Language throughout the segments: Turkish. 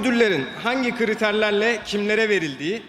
ödüllerin hangi kriterlerle kimlere verildiği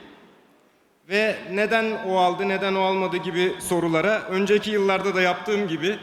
ve neden o aldı, neden o almadı gibi sorulara önceki yıllarda da yaptığım gibi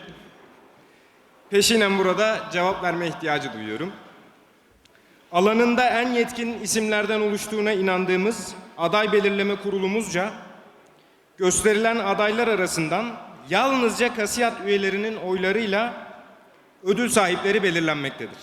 peşinen burada cevap verme ihtiyacı duyuyorum. Alanında en yetkin isimlerden oluştuğuna inandığımız aday belirleme kurulumuzca gösterilen adaylar arasından yalnızca kasiyat üyelerinin oylarıyla ödül sahipleri belirlenmektedir.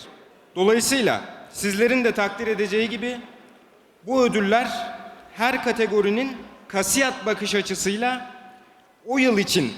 Dolayısıyla sizlerin de takdir edeceği gibi bu ödüller her kategorinin kasiyat bakış açısıyla o yıl için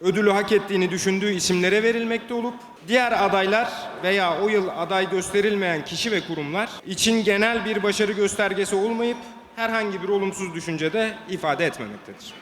ödülü hak ettiğini düşündüğü isimlere verilmekte olup diğer adaylar veya o yıl aday gösterilmeyen kişi ve kurumlar için genel bir başarı göstergesi olmayıp herhangi bir olumsuz düşüncede ifade etmemektedir.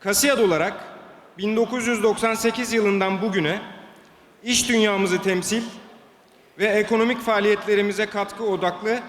Kasiyat olarak 1998 yılından bugüne iş dünyamızı temsil ve ekonomik faaliyetlerimize katkı odaklı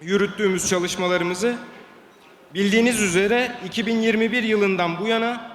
yürüttüğümüz çalışmalarımızı bildiğiniz üzere 2021 yılından bu yana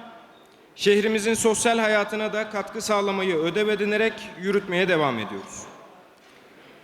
şehrimizin sosyal hayatına da katkı sağlamayı ödev edinerek yürütmeye devam ediyoruz.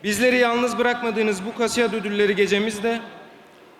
Bizleri yalnız bırakmadığınız bu kasiyat ödülleri gecemiz de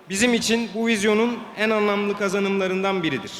bizim için bu vizyonun en anlamlı kazanımlarından biridir.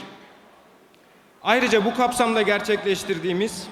Ayrıca bu kapsamda gerçekleştirdiğimiz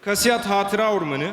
Kasiyat Hatıra Ormanı,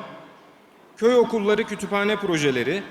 köy okulları kütüphane projeleri,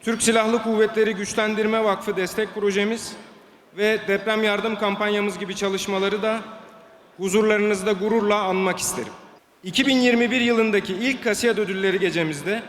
Türk Silahlı Kuvvetleri Güçlendirme Vakfı destek projemiz ve deprem yardım kampanyamız gibi çalışmaları da huzurlarınızda gururla anmak isterim. 2021 yılındaki ilk Kasiyat Ödülleri gecemizde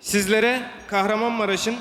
sizlere Kahramanmaraş'ın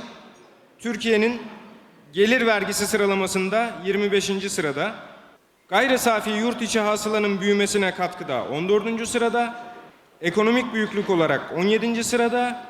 Türkiye'nin gelir vergisi sıralamasında 25. sırada, gayri safi yurt içi hasılanın büyümesine katkıda 14. sırada, ekonomik büyüklük olarak 17. sırada,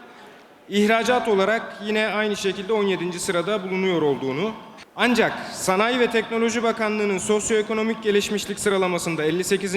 ihracat olarak yine aynı şekilde 17. sırada bulunuyor olduğunu, ancak Sanayi ve Teknoloji Bakanlığı'nın sosyoekonomik gelişmişlik sıralamasında 58.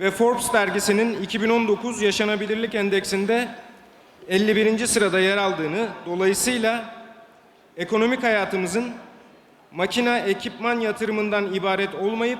ve Forbes dergisinin 2019 Yaşanabilirlik Endeksinde 51. sırada yer aldığını, dolayısıyla ekonomik hayatımızın makine ekipman yatırımından ibaret olmayıp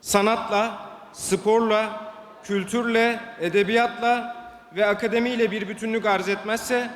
sanatla, sporla, kültürle, edebiyatla ve akademiyle bir bütünlük arz etmezse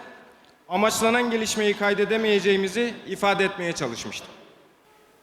amaçlanan gelişmeyi kaydedemeyeceğimizi ifade etmeye çalışmıştım.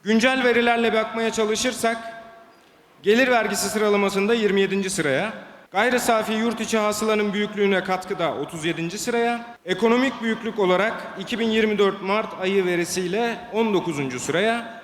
Güncel verilerle bakmaya çalışırsak gelir vergisi sıralamasında 27. sıraya, gayri safi yurt içi hasılanın büyüklüğüne katkıda 37. sıraya, ekonomik büyüklük olarak 2024 Mart ayı verisiyle 19. sıraya,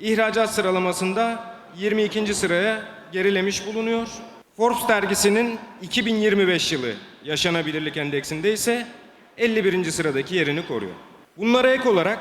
ihracat sıralamasında 22. sıraya gerilemiş bulunuyor. Forbes dergisinin 2025 yılı yaşanabilirlik endeksinde ise 51. sıradaki yerini koruyor. Bunlara ek olarak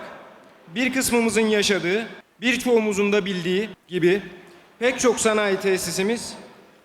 bir kısmımızın yaşadığı, birçoğumuzun da bildiği gibi pek çok sanayi tesisimiz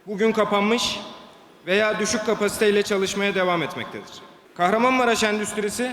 bugün kapanmış veya düşük kapasiteyle çalışmaya devam etmektedir. Kahramanmaraş Endüstrisi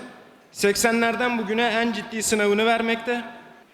80'lerden bugüne en ciddi sınavını vermekte,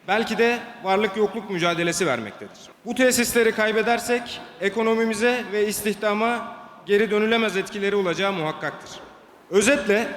belki de varlık yokluk mücadelesi vermektedir. Bu tesisleri kaybedersek ekonomimize ve istihdama geri dönülemez etkileri olacağı muhakkaktır. Özetle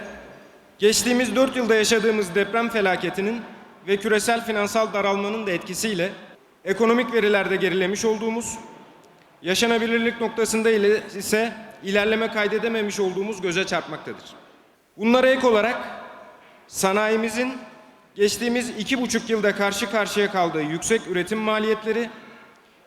geçtiğimiz 4 yılda yaşadığımız deprem felaketinin ve küresel finansal daralmanın da etkisiyle ekonomik verilerde gerilemiş olduğumuz, yaşanabilirlik noktasında ise ilerleme kaydedememiş olduğumuz göze çarpmaktadır. Bunlara ek olarak sanayimizin geçtiğimiz iki buçuk yılda karşı karşıya kaldığı yüksek üretim maliyetleri,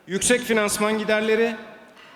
yüksek finansman giderleri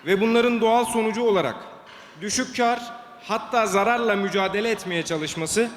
ve bunların doğal sonucu olarak düşük kar hatta zararla mücadele etmeye çalışması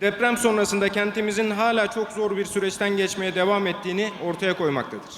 deprem sonrasında kentimizin hala çok zor bir süreçten geçmeye devam ettiğini ortaya koymaktadır.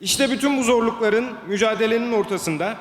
İşte bütün bu zorlukların, mücadelenin ortasında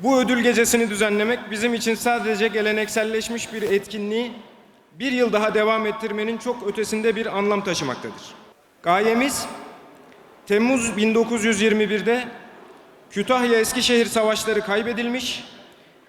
bu ödül gecesini düzenlemek bizim için sadece gelenekselleşmiş bir etkinliği bir yıl daha devam ettirmenin çok ötesinde bir anlam taşımaktadır. Gayemiz Temmuz 1921'de Kütahya-Eskişehir savaşları kaybedilmiş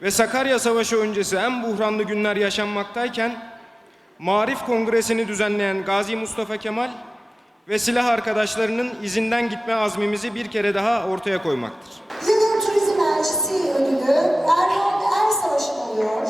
ve Sakarya Savaşı öncesi en buhranlı günler yaşanmaktayken Marif Kongresi'ni düzenleyen Gazi Mustafa Kemal ve silah arkadaşlarının izinden gitme azmimizi bir kere daha ortaya koymaktır. Yılın Turizm Elçisi ödülü Erhan Ersavaş'ın oluyor.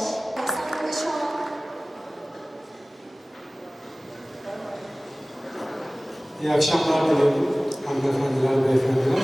Sahnede şu an İyi akşamlar diliyorum hanımefendiler, beyefendiler.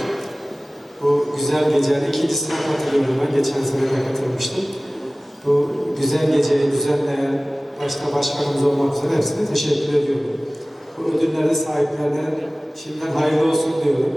Bu güzel gecenin ikincisine katılıyorum ben. Geçen sene de katılmıştım. Bu güzel geceyi düzenleyen başta başkanımız olmak üzere hepsine teşekkür ediyorum. Bu ödülleri sahiplerine şimdiden hayırlı olsun diyorum.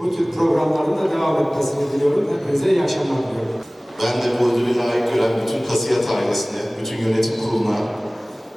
Bu tür programların da devam etmesini diliyorum. Hepinize iyi akşamlar diliyorum. Ben de bu ödülü layık gören bütün kasiyat ailesine, bütün yönetim kuruluna,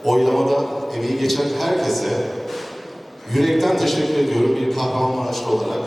oylamada emeği geçen herkese yürekten teşekkür ediyorum bir Kahramanmaraşlı olarak.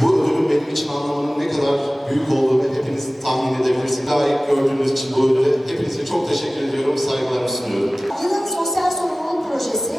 Bu ödülün benim için anlamının ne kadar büyük olduğunu hepiniz tahmin edebilirsiniz. Layık gördüğünüz için bu ödüle hepinize çok teşekkür ediyorum, saygılarımı sunuyorum. Yılın sosyal sorumluluk projesi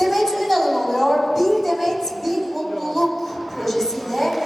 Demet Ünal'ın oluyor. Bir Demet, bir mutluluk projesiyle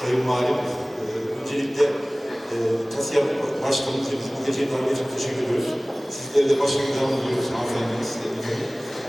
Sayın Valim, e, öncelikle e, kasiyer başkanımıza biz bu geceyi davet için teşekkür ediyoruz. Sizlere de başarılı devam ediyoruz hanımefendi, size de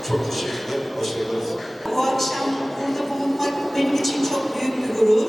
çok teşekkürler, başarılar. Bu akşam burada bulunmak benim için çok büyük bir gurur.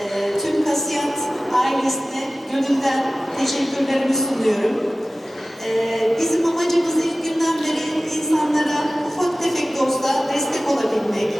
Ee, tüm Kasiyat ailesine gönülden teşekkürlerimi sunuyorum. Ee, bizim amacımız ilk günden beri insanlara ufak tefek de olsa destek olabilmek.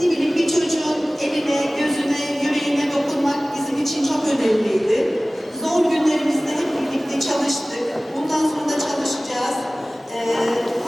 Ne bileyim bir çocuğun eline, gözüne, yüreğine dokunmak bizim için çok önemliydi. Zor günlerimizde hep birlikte çalıştık. Bundan sonra da çalışacağız. Ee,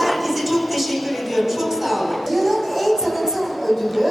herkese çok teşekkür ediyorum. Çok sağ olun. Yılın en tanıtım ödülü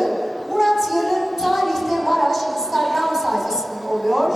Murat Yarın Tarihte Maraş Instagram sayfasında oluyor.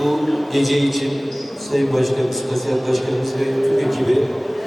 Bu gece için Sayın Başkanımız, Kasiyat Başkanımız ve tüm ekibi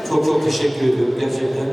çok çok teşekkür ediyorum. Gerçekten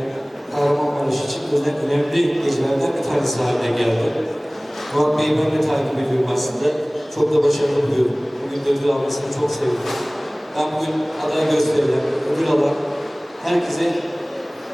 Kahramanmaraş için özel önemli gecelerden bir tanesi haline geldi. Murat Bey'i ben de takip ediyorum aslında. Çok da başarılı buluyorum. Bugün de ödül almasını çok sevindim. Ben bugün aday gösterilen, ödül alan herkese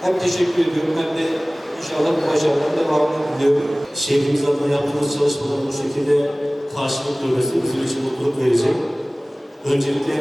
hem teşekkür ediyorum hem de inşallah bu başarıların devamını diliyorum. şehrimiz adına yaptığımız çalışmaların bu şekilde karşılık görmesi bizim için mutluluk verecek. Öncelikle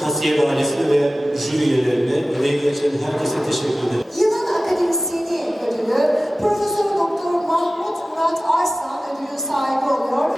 kasiyer ailesine ve jüri üyelerine, emeği geçen herkese teşekkür ederim. Yılın akademisyeni ödülü Profesör Doktor Mahmut Murat Arslan ödülün sahibi oluyor.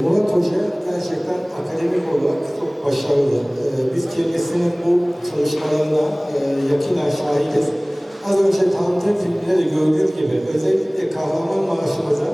Murat Hoca gerçekten akademik olarak çok başarılı. Ee, Biz kendisinin bu çalışmalarına e, yakinen şahidiz. Az önce tanıtım filminde de gördüğünüz gibi özellikle Kahramanmaraş'ımıza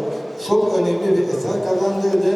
çok önemli bir eser kazandırdı.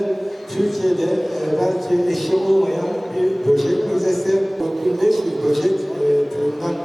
Türkiye'de e, belki eşi olmayan bir böcek müzesi, 4500 böcek e, türünden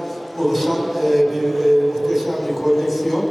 oluşan e, bir e, muhteşem bir koleksiyon.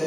E,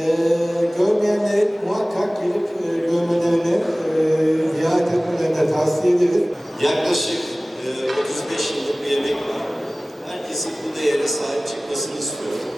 görmeyenlerin muhakkak gelip e, görmelerini, e, ziyaret etmelerini tavsiye ederiz. Yaklaşık e, 35 yıllık bir emek var. Herkesin bu değere sahip çıkmasını istiyorum.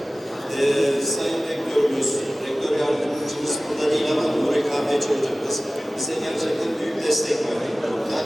E, Sayın Rektörümüz, Rektör Yardımcımız burada değil ama Nuri Kahveci Hocamız bize gerçekten büyük destek verdi bu konuda.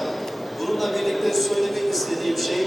Bununla birlikte söylemek istediğim şey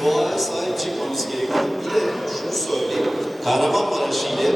doğaya sahip çıkmamız gerekiyor. Bir de şunu söyleyeyim, Kahramanmaraş ile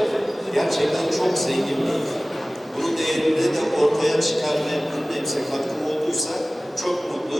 gerçekten çok zengin bir il. Bunun değerini de ortaya çıkarmaya bir nebze katkım olduysa çok mutlu.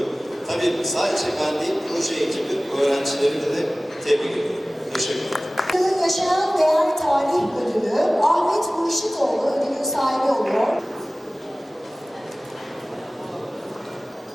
Tabii sadece ben değil, proje ekibi, öğrencilerimi de tebrik ediyorum. Teşekkür ederim. Yılın Yaşayan Değer Tarih Ödülü Ahmet Murşitoğlu ödülün sahibi oluyor.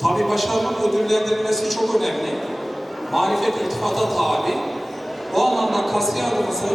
Tabii başarının ödüllendirilmesi çok önemli. Marifet irtifata tabi. Bu anlamda kasiyerimizi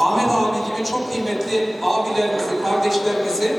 Ahmet abi gibi çok kıymetli abilerimizi, kardeşlerimizi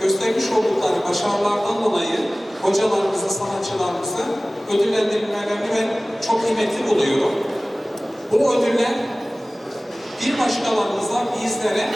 göstermiş oldukları başarılardan dolayı hocalarımızı, sanatçılarımızı ödüllendirmelerini ben çok kıymetli buluyorum. Bu ödüller bir başkalarımıza, bizlere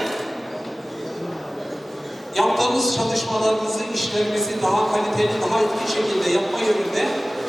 yaptığımız çalışmalarımızı, işlerimizi daha kaliteli, daha etkili şekilde yapma yönünde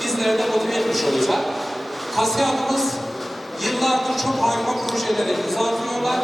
bizleri de motive etmiş olacak. Kasiyatımız yıllardır çok harika projelere imza atıyorlar.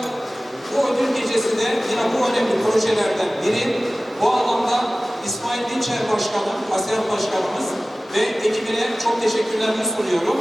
Bu ödül gecesi de yine bu önemli projelerden biri. Bu anlamda İsmail Dinçer Başkanım, Kasiyat Başkanımız ve ekibine çok teşekkürlerimi sunuyorum.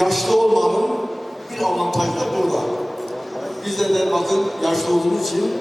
Yaşlı olmanın bir avantajı da burada. Bizler de bakın yaşlı olduğumuz için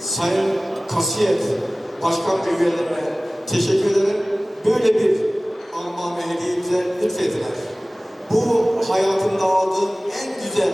Sayın Kasiyet Başkan ve üyelerine teşekkür ederim. Böyle bir ve hediyemize lütfettiler. Bu hayatımda aldığım en güzel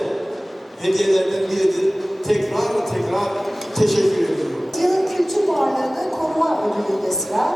hediyelerden biridir. Tekrar tekrar teşekkür ediyorum. Yılın Kültür Varlığını Koruma Ödülü'nde sıra.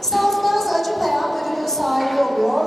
Safnaz Acıpayam ödülün sahibi oluyor.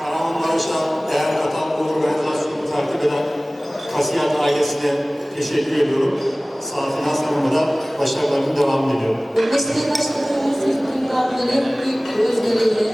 Kahramanmaraş'a değer katan bu organizasyonu takip başlayan Kasiyat ailesine teşekkür ediyorum. Safinaz Hanım'a da başarılarının devamını diliyorum. Mesleğe başladığımız ilk günden beri büyük bir özveriyle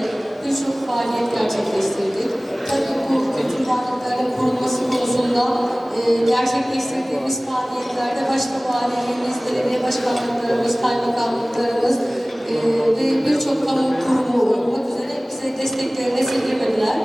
birçok faaliyet gerçekleştirdik. Tabii bu kültür varlıklarının korunması konusunda e, gerçekleştirdiğimiz faaliyetlerde başta valiliğimiz, belediye başkanlıklarımız, kaymakamlıklarımız e, ve birçok kamu kurumu olmak üzere bize desteklerini esirgemediler.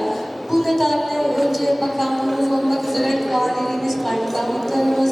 Bu nedenle önce bakanlığımız olmak üzere valiliğimiz, kaymakamlıklarımız,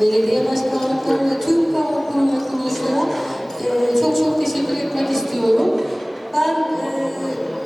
belediye başkanlıkları ve tüm kamu kurum kuruluşlara e, çok çok teşekkür etmek istiyorum. Ben e,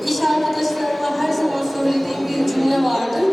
iş arkadaşlarıma her zaman söylediğim bir cümle vardır.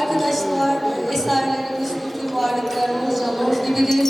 Arkadaşlar e, eserlerimiz, kültür varlıklarımız canımız gibidir.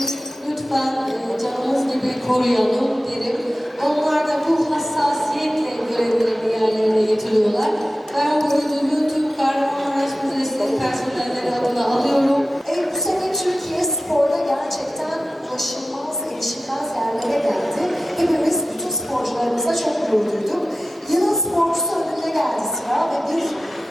Lütfen e, canımız gibi koruyalım derim. Onlar da bu hassasiyetle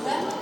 Şampiyonası'nda.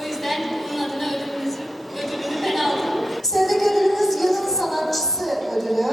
O yüzden bunun adına ödülümüzü, ödülünü ben aldım. Sıradaki ödülümüz Yılın Sanatçısı ödülü.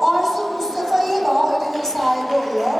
Arzu Mustafa Yeba ödülün sahibi oluyor.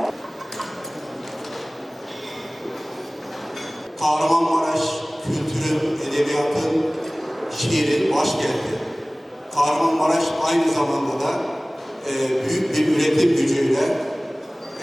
Kahramanmaraş kültürün, edebiyatın, şiirin başkenti. Kahramanmaraş aynı zamanda da e, büyük bir üretim gücüyle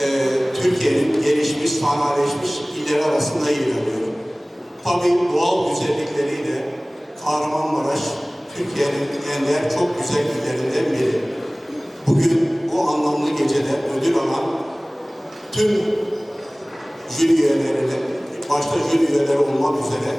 e, Türkiye'nin gelişmiş, sanayileşmiş illeri arasında yer alıyor. Tabii doğal güzellikleriyle Kahramanmaraş Türkiye'nin ender çok güzel illerinden biri. Bugün bu anlamlı gecede ödül alan tüm jüri üyelerine, başta jüri üyeleri olmak üzere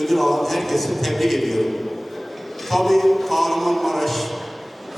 ödül alan herkesi tebrik ediyorum. Tabii Kahramanmaraş,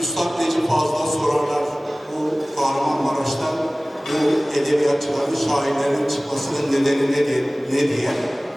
Üstad Necip Fazla sorarlar bu Kahramanmaraş'tan bu edebiyatçıların, şairlerin çıkmasının nedeni ne diye, ne diye.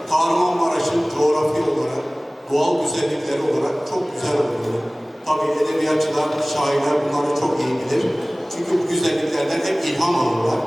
Kahramanmaraş'ın coğrafi olarak, doğal güzellikleri olarak çok güzel olduğunu. Tabii edebiyatçılar, şairler bunları çok iyi bilir. Çünkü bu güzelliklerden hep ilham alırlar.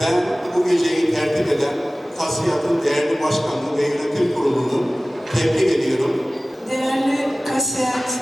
Ben bu geceyi tertip eden Kasiyat'ın değerli başkanlığı ve yönetim kurulunu tebrik ediyorum. Değerli Kasiyat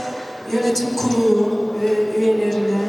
Yönetim Kurulu ve üyelerine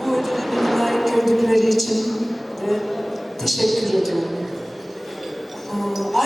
bu ödülü layık gördükleri için de teşekkür ediyorum.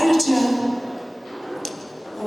Ayrıca e,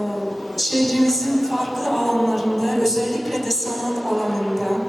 şehrimizin farklı alanlarında, özellikle de sanat alanında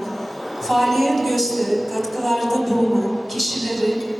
faaliyet gösterip katkılarda bulunan kişileri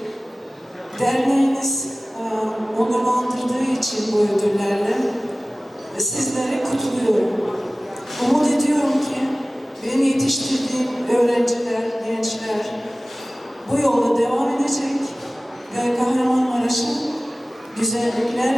derneğimiz e, onurlandırdığı için bu ödüllerle sizlere kutluyorum. Umut ediyorum ki benim yetiştirdiğim öğrenciler, gençler bu yola devam edecek güzellikler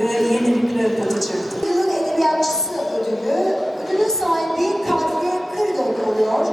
ve yenilikler katacaktır. Yılın Edebiyatçısı ödülü. Ödülün sahibi Kadriye Kırdök oluyor.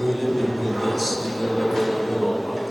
böyle bir günde sizlerle beraber olmak,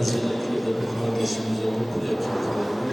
özellikle de bu kardeşimize mutlu yakınlarını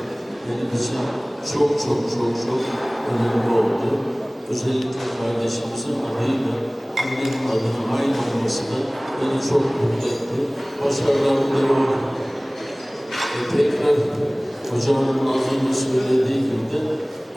benim için çok çok çok çok önemli oldu. Özellikle kardeşimizin adıyla annenin adının aynı olması da beni çok mutlu etti. Başarılarım devam e, tekrar hocamın az önce söylediği gibi de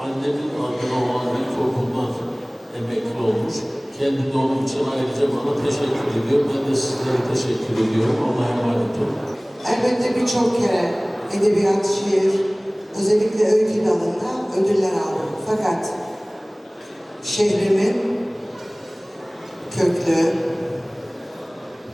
annemin adına olan ilkokuldan emekli olmuş. Kendi de onun için ayrıca bana teşekkür ediyor. Ben de sizlere teşekkür ediyorum. Allah'a emanet olun. Elbette birçok kere edebiyat, şiir, özellikle öykü dalında ödüller aldım. Fakat şehrimin köklü,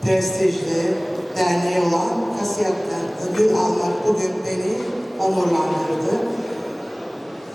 prestijli derneği olan Kasiyat'tan ödül almak bugün beni onurlandırdı.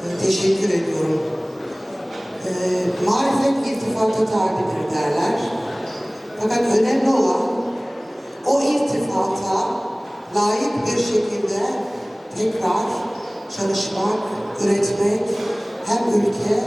Ee, Teşekkür ediyorum. Ee, marifet iltifata tabidir derler. Fakat önemli olan o irtifata layık bir şekilde tekrar çalışmak, üretmek hem ülke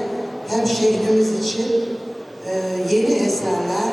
hem şehrimiz için e, yeni eserler,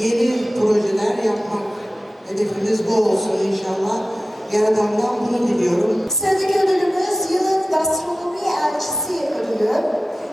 yeni projeler yapmak. Hedefimiz bu olsun inşallah. Yaradan'dan bunu diliyorum. Sıradaki ödülümüz yılın gastronomi elçisi ödülü.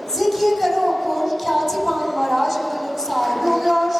Zeki Karaokur, Katip Han Maraş ödülünün sahibi oluyor.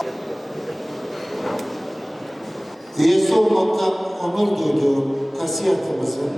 Üyesi olmaktan onur duyduğum kasiyatımızın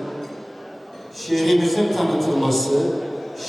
şehrimizin tanıtılması,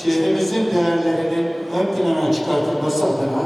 şehrimizin değerlerinin ön plana çıkartılması adına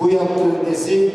bu yaptığı nezih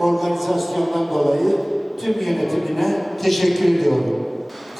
organizasyondan dolayı tüm yönetimine teşekkür ediyorum.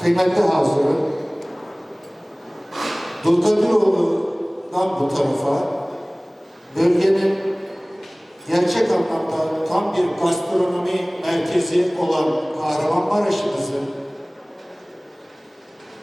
Kıymetli hazırım, Dulkadiroğlu'dan bu tarafa bölgenin gerçek anlamda tam bir gastronomi merkezi olan Kahramanmaraş'ımızın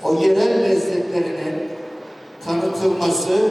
o yerel lezzetlerinin tanıtılması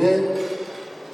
ve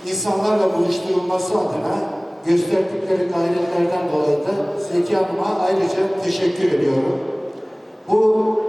insanlarla buluşturulması adına gösterdikleri gayretlerden dolayı da Zeki Hanım'a ayrıca teşekkür ediyorum. Bu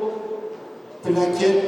plaket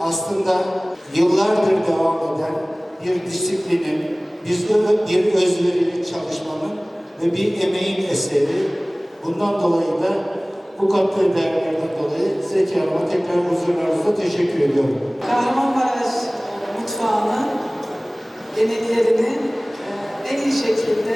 aslında yıllardır devam eden bir disiplinin, bizde bir özverili çalışmanın ve bir emeğin eseri. Bundan dolayı da bu katlı değerlerden dolayı Zeki Hanım'a tekrar huzurlarınızda teşekkür ediyorum. Kahramanmaraş mutfağının yemeklerini en iyi şekilde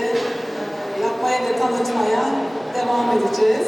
e, yapmaya ve tanıtmaya devam edeceğiz.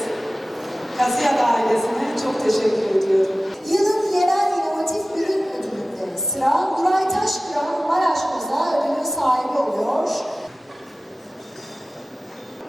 Kasiyat ailesine çok teşekkür ediyorum. Yılın yerel inovatif ürün ödülünde sıra Nuray Taşkıran Maraş Oza ödülünün sahibi oluyor.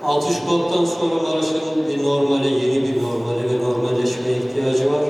6 Şubat'tan sonra Maraş'ın bir normale, yeni bir normale ve normalleşmeye ihtiyacı var.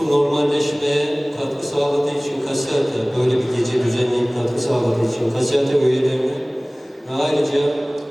Bu normalleşmeye katkı sağladığı için Kasiyat'a böyle bir gece düzenleyip katkı sağladığı için Kasiyat'a üyelerine ve ayrıca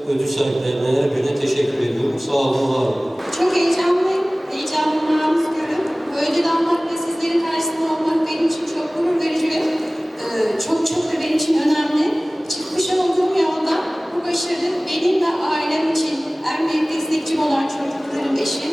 ödül sahiplerine her teşekkür ediyorum. Sağ olun, var olun. Çok heyecanlı, heyecanlanmamız görüp bu ödül almak ve sizlerin karşısında olmak benim için çok gurur verici ve e, çok çok da benim için önemli. Çıkmış olduğum yolda bu başarı benim ve ailem için en büyük destekçim olan çocuklarım, eşim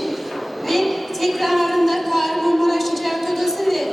ve tekrarında Kahramanmaraş Ticaret Odası ve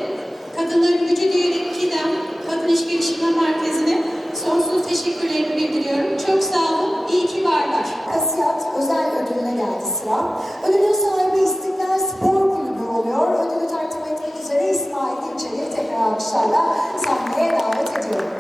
Kadınların Gücü diyerek KİDEM Kadın İş Geliştirme Merkezi'ne sonsuz teşekkürlerimi bildiriyorum. Çok sağ olun, iyi ki varlar. Kasiyat özel ödülüne geldi sıra. Ödülün sahibi İstiklal Spor Kulübü oluyor. Ödülü takdim etmek üzere İsmail Dinçer'i tekrar alkışlarla sahneye davet ediyorum.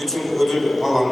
Bütün ödül alan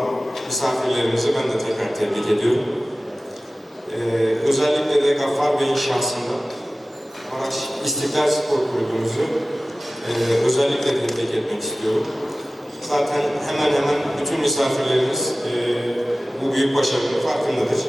misafirlerimizi ben de tekrar tebrik ediyorum. Ee, özellikle de Gaffar Bey'in şahsında Maraş İstiklal Spor Kulübümüzü e, özellikle tebrik etmek istiyorum. Zaten hemen hemen bütün misafirlerimiz e, bu büyük başarının farkındadır.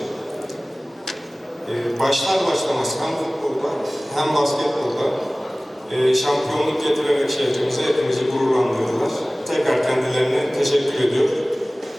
E, başlar başlamaz hem futbolda hem basketbolda e, şampiyonluk getirerek şehrimize hepimizi gururlandırdılar. Tekrar kendilerine teşekkür ediyor.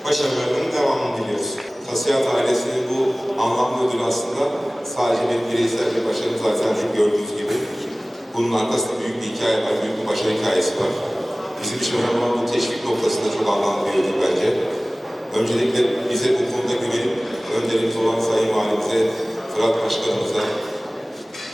Başarılarının devamını diliyoruz. Kasiyat ailesinin bu anlamlı ödülü aslında sadece bir bireysel bir başarı zaten gördüğünüz gibi. Bunun arkasında büyük bir hikaye var, büyük bir başarı hikayesi var. Bizim için önemli olan bu teşvik noktasında çok anlamlı bir ödül bence. Öncelikle bize bu konuda güvenip önderimiz olan Sayın Valimize, Fırat Başkanımıza,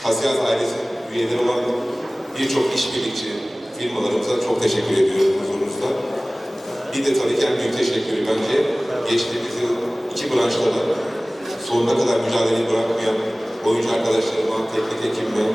Kasiyat ailesi üyeleri olan birçok işbirlikçi firmalarımıza çok teşekkür ediyorum huzurunuzda. Bir de tabii ki en büyük teşekkürü bence geçtiğimiz yıl iki branşta da sonuna kadar mücadeleyi bırakmayan oyuncu arkadaşlarıma, teknik ekibime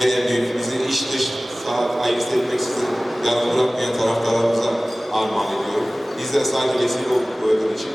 ve en büyük bizi iç dış saat ayrısı etmeksizin yalnız bırakmayan taraftarlarımıza armağan ediyorum. Bizler sadece vesile olduk bu ödül için.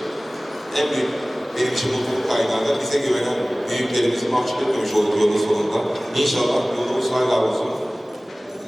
En büyük benim için mutluluk kaynağı da bize güvenen büyüklerimizi mahcup etmemiş olduk yolun sonunda. İnşallah yolumuz hala uzun.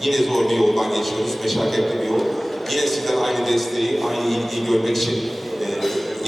Yine zor bir yoldan geçiyoruz, meşakkatli bir yol. Yine sizden aynı desteği, aynı ilgiyi görmek için e,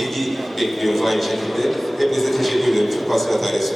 ilgi bekliyoruz aynı şekilde. Hepinize teşekkür ederim Türk Basket ailesi.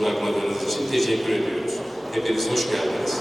Bırakmadığınız için teşekkür ediyoruz. Hepiniz hoş geldiniz.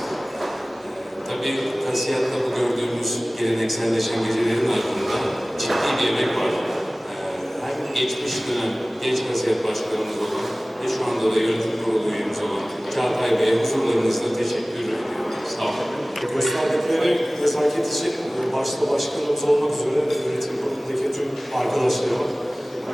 Tabii Kasiyat'ta bu gördüğümüz gelenekselleşen gecelerin ardında ciddi bir emek var. Ee, Hem geçmiş dönem genç kasiyat başkanımız olan ve şu anda da yönetim kurulu üyemiz olan Çağatay Bey'e huzurlarınızda teşekkür ediyorum. Sağ olun. Gösterdikleri nezaket için başta başkanımız olmak üzere yönetim kurulundaki tüm arkadaşlarıma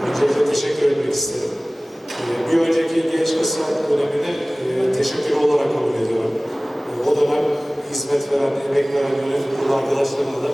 öncelikle teşekkür etmek isterim. Ee, Bir önceki genç kasiyer dönemini e, teşekkür olarak kabul ediyorum. E, O dönem hizmet veren, emek veren yönetim kurulu arkadaşlarıma da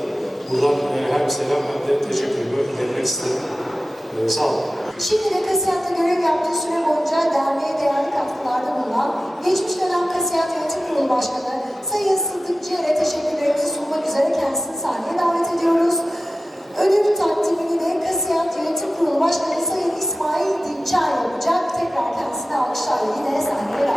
buradan e, hem selam hem de teşekkürümü iletmek isterim. E, Sağ olun. Şimdi de Kasiyat'ta görev yaptığı süre boyunca derneğe değerli katkılarda bulunan geçmiş dönem Kasiyat Yönetim Kurulu Başkanı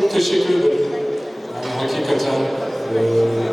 çok teşekkür ederim. Yani hakikaten e,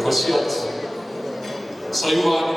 Kasiyat, Sayın Valim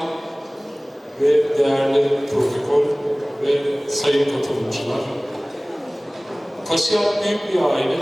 ve değerli protokol ve sayın katılımcılar. Kasiyat büyük bir aile.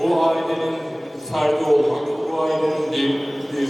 Bu ailenin ferdi olmak, bu ailenin bir, bir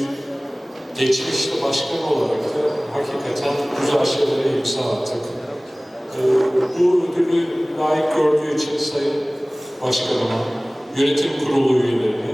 geçmişte başkan olarak da hakikaten güzel şeylere imza attık. Ee, bu ödülü layık gördüğü için Sayın Başkanıma, yönetim kurulu üyelerine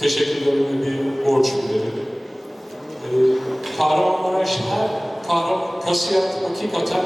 teşekkürlerimi bir borç bilirim. Ee, Kahramanmaraş her, Kahraman, Kasiyat hakikaten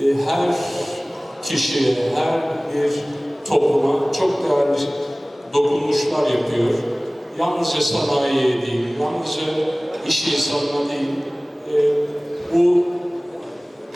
e, her kişiye, her bir topluma çok değerli dokunuşlar yapıyor. Yalnızca sanayiye değil, yalnızca iş insanına değil, e, bu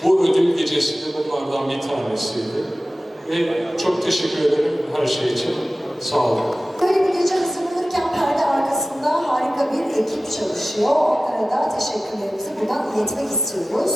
bu ödül gecesi de bunlardan bir tanesiydi. Ve çok teşekkür ederim her şey için. Sağ olun. Böyle gece hazırlanırken perde arkasında harika bir ekip çalışıyor. Onlara da teşekkürlerimizi buradan iletmek istiyoruz.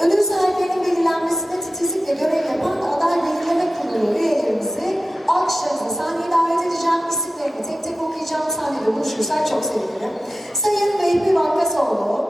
Ödül sahiplerinin belirlenmesinde titizlikle görev yapan aday belirleme kurulu üyelerimizi alkışlarınızla sahneye davet edeceğim. İsimlerini tek tek okuyacağım. Sahnede buluşursak çok sevinirim. Sayın Vehbi Vakkasoğlu,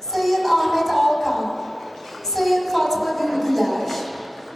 Sayın Ahmet Alkan, Sayın Fatma Gülgüler,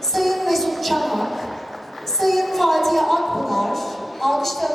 Sayın Mesut Çanak, Sayın Fatih Akpınar, alkışlar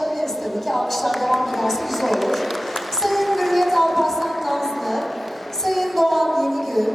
alabiliriz tabii ki, alkışlar devam ederse güzel olur. Sayın Hürriyet Alparslan Nazlı, Sayın Doğan Yenigül,